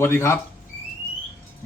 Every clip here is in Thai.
สวัสดีครับ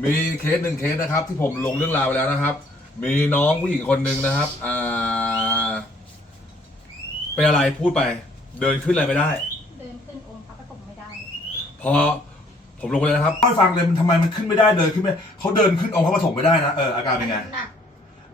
มีเคสหนึ่งเคสนะครับ ที่ผมลงเรื่องราวไปแล้วนะครับ มีน้องผู้หญิงคนหนึ่งนะครับอ่าเป็นอะไรพูดไป เดินขึ้นอะไรไม่ได้ เดินขึ้นองค์พระปฐมไม่ได้ พอผมลงไปเลยนะครับเล่าให้ฟังเลยมันทำไมมันขึ้นไม่ได้เดินขึ้นไม่เขาเดินขึ้นองค์พระปฐมไม่ได้นะเอออาการเป็นไงมันหนัก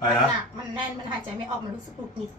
อะไรมันนะหนักมันแน่นมันหายใจไม่ออกมันรู้สึกหงุดหงิด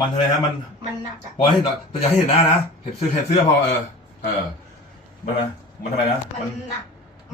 มันทำไมฮะมันมันหนักอะพอให้เห็นหน่อยแต่อย่าให้เห็นหน้านะเห็นเสื้อเห็นเสื้อพอเออเออ มันไหมมันทำไมนะ มันหนัก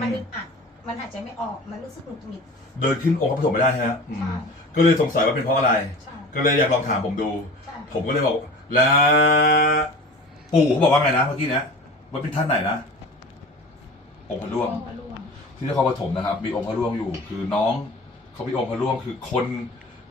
มันอึดอัด มันหายใจไม่ออก มันรู้สึกหงุดหงิด เดินขึ้นองค์พระปฐมไม่ได้ใช่ไหมฮะอืมใช่ก็เลยสงสัยว่าเป็นเพราะอะไร ใช่ ก็เลยอยากลองถามผมดู ใช่ ผมก็เลยบอก แล้ว ปู่เขาบอกว่าไงนะเมื่อกี้เนี้ยมันเป็นท่านไหนนะองค์พระร่วง องค์พระร่วง ที่นครปฐมนะครับ มีองค์พระร่วงอยู่ คือน้องเขามีองค์พระร่วงคือคน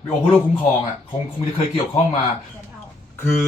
มีองค์พระร่วงคุ้มครองอะคงคงจะเคยเกี่ยวข้องมา เดี๋ยวเอาคือ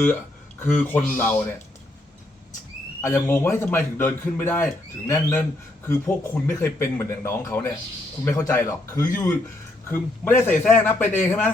คือคนเราเนี่ย อาจจะงงว่าเฮ้ยทำไมถึงเดินขึ้นไม่ได้ ถึงแน่นเน่นคือพวกคุณไม่เคยเป็นเหมือนอย่างน้องเขาเนี่ย คุณไม่เข้าใจหรอก คืออยู่ คือไม่ได้ใส่แทรกนะเป็นเองใช่ไหม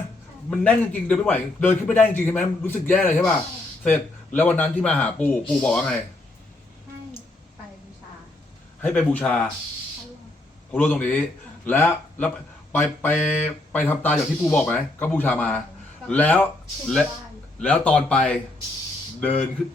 มันแน่นจริงๆเดินไม่ไหวเดินขึ้นไม่ได้จริงๆใช่ไหมรู้สึกแย่เลยใช่ป่ะเสร็จแล้ววันนั้นที่มาหาปู่ปู่บอกว่าไง ให้ไปบูชาให้ไปบูชาพระร่วงพระร่วงตรงนี้ แล้วแล้วไปไปไปทำตามอย่างที่ปู่บอกไหมก็บูชามา แล้วขึ้นและไหว้แล้วตอนไปเดินขึ้น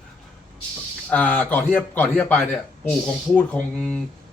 อ่าก่อนที่จะก่อนที่จะไปเนี่ยปู่คงพูดคง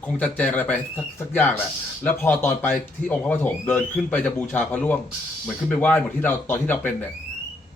คงจัดแจงอะไรไปสักสักอย่างแหละแล้วพอตอนไปที่องค์พระปฐมเดินขึ้นไปจะบูชาพระร่วง เหมือนขึ้นไปไหว้เหมือนที่เราตอนที่เราเป็นเนี่ย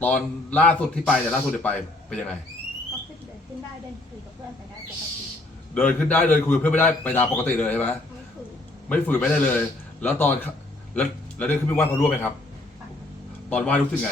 ตอนล่าสุดที่ไปเนี่ยล่าสุดที่ไปเป็นยังไง ก็ขึ้นเดินขึ้นได้เดินคุยกับเพื่อนไปได้ปกติเดินขึ้นได้เดินคุยกับเพื่อนไม่ได้ไปตามปกติเลยใช่ไหมไม่คือไม่ฝืนไม่ได้เลย แล้วตอนแล้วแล้วเดินขึ้นไปไหว้พระร่วงไหมครับ ตอนไหว้รู้สึกไง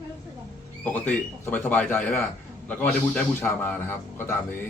ไม่รู้สึกอะไรปกติสบายสบายใจใช่ไหม แล้วก็ได้บูได้บูชามานะครับ ก็ตามนี้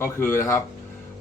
ก็คือนะครับ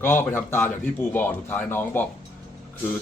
ก็ไปทำตามอย่างที่ปู่บอกสุดท้ายน้องบอก คือ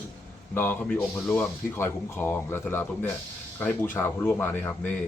น้องเขามีองค์พระร่วงที่คอยคุ้มครองแล้วสร็จแล้วปุ๊บเนี่ยก็ให้บูชาพระร่วงมานี่ครับ นี่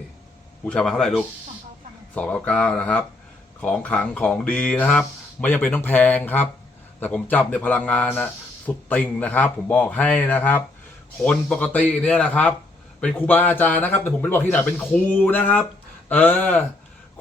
บูชามาเท่าไหร่ลูกสองเก้าเก้านะครับ ของขังของดีนะครับไม่ยังเป็นต้องแพงครับ แต่ผมจับในยพลังงานนะสุดติ่งนะครับ ผมบอกให้นะครับ คนปกติเนี่ยนะครับ เป็นครูบาอาจารย์นะครับ แต่ผมไม่ได้บอกที่ไหนเป็นครูนะครับ เออ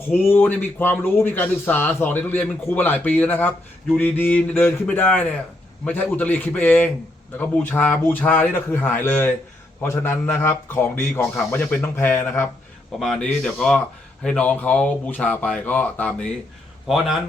ครูเนี่ยมีความรู้มีการศึกษาสอนในโรงเรียนเป็นครูมาหลายปีแล้วนะครับ อยู่ดีๆ เดินขึ้นไม่ได้เนี่ย ไม่ใช่อุตริคิดไปเอง แล้วก็บูชาบูชานี่ก็คือหายเลย เพราะฉะนั้นนะครับของดีของขลังไม่จำเป็นต้องแพงนะครับ ประมาณนี้เดี๋ยวก็ให้น้องเขาบูชาไปก็ตามนี้ เพราะนั้น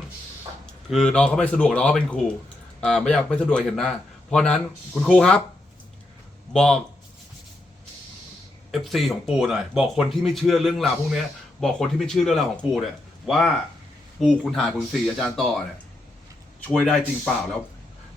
คือน้องเขาไม่สะดวกน้องเขาเป็นครูอ่าไม่อยากไม่สะดวกเห็นหน้า เพราะนั้นคุณครูครับ บอก FC ของปู่หน่อย บอกคนที่ไม่เชื่อเรื่องราวพวกเนี้ย บอกคนที่ไม่เชื่อเรื่องราวของปู่เนี่ย ว่าปู่คุณหาคุณสี่อาจารย์ต่อเนี่ย ช่วยได้จริงเปล่าแล้ว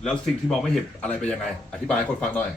แล้วสิ่งที่มองไม่เห็นอะไรเป็นยังไง อธิบายให้คนฟังหน่อย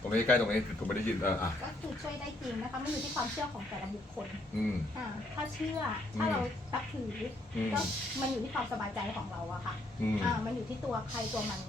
ตรงนี้ใกล้ตรงนี้ผมไม่ได้ยินเอออะก็คือช่วยได้จริงนะคะมันอยู่ที่ความเชื่อของแต่ละบุคคลอืม อ่าถ้าเชื่อถ้าเราตักถืออืมก็มันอยู่ที่ความสบายใจของเราอะค่ะอืม อ่ามันอยู่ที่ตัวใครตัวมัน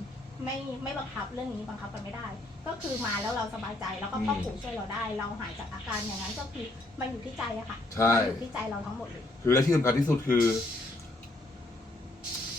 ไม่ไม่บังคับเรื่องนี้บังคับกันไม่ได้ ก็คือมาแล้วเราสบายใจแล้วก็พ่อปู่ช่วยเราได้ เราหายจากอาการอย่างนั้นก็คือมันอยู่ที่ใจอะค่ะใช่ มันอยู่ที่ใจเราทั้งหมดเลยคือและที่สำคัญที่สุดคือ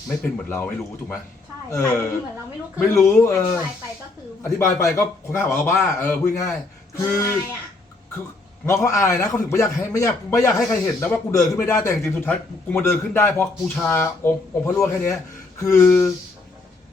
ไม่เป็นเหมือนเราไม่รู้ถูกไหม ใช่เอใช่อที่เหมือนเราไม่รู้คือไม่รู้เออธิบายไปก็คืออธิบายไปก็คนข้างหาว่าบ้าเออพูดง่ายคือง่ายอะคือน้องเขาอายนะเขาถึงไม่อยากให้ไม่อยากไม่อยากให้ใครเห็นนะว่ากูเดินขึ้นไม่ได้แต่จริงๆสุดท้ายกูมาเดินขึ้นได้เพราะบูชาองค์องค์พระร่วงแค่เนี้ยคือ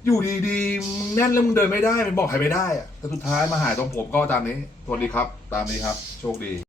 อยู่ดีๆมึงแน่นแล้วมึงเดินไม่ได้มันบอกใครไม่ได้อะแต่สุดท้ายมาหายตรงผมก็ตามนี้สวัสดีครับ ตามนี้ครับ โชคดี